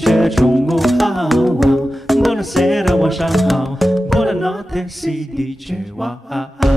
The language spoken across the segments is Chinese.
却总不好忘不能歇的晚上好不能拿铁吸的绝望哈哈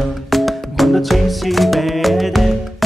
管他几夕没的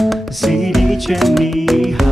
管了七你好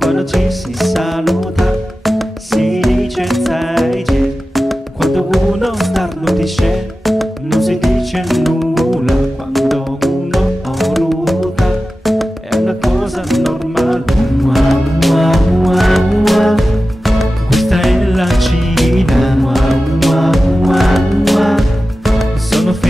管他几夕下路他吸的却再见管他不能打扰的谁 no cd 却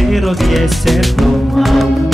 pero 10 se.